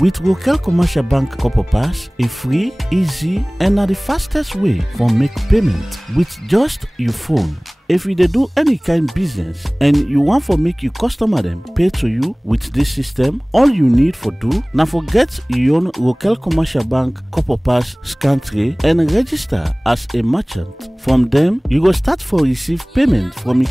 With Rokel Commercial Bank Korpor Pass, e free, easy, and na the fastest way for make payment with just your phone. If you dey do any kind business and you wan for make your customer dem pay to you with this system, all you need for do na for get your own Rokel Commercial Bank Korpor Pass scan tray and register as a merchant. From dem, you go start for receive payment from your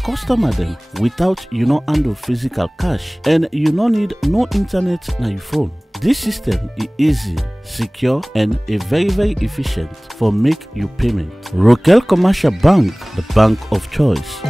customer dem without you no handle physical cash and you no need no internet na your phone. This system is easy, secure, and a very very efficient for make your payment. Rokel Commercial Bank, the bank of choice.